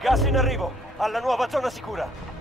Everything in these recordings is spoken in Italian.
Gas in arrivo, alla nuova zona sicura.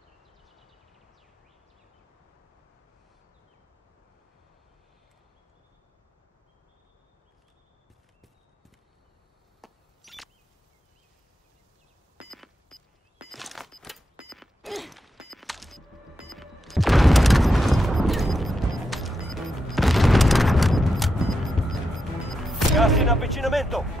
Avvicinamento.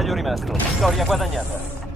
Bersaglio rimasto. Vittoria guadagnata.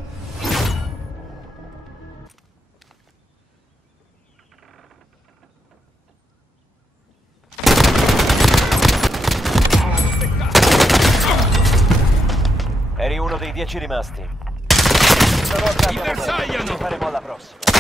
Eri uno dei dieci rimasti. Stavolta fatto. bersagliano! Faremo alla prossima.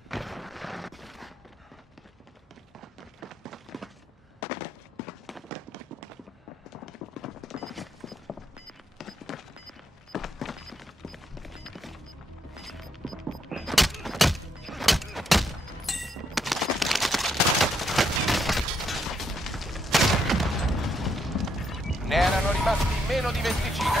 Erano rimasti meno di 25.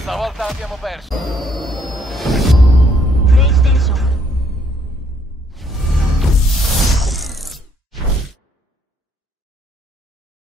Stavolta abbiamo perso.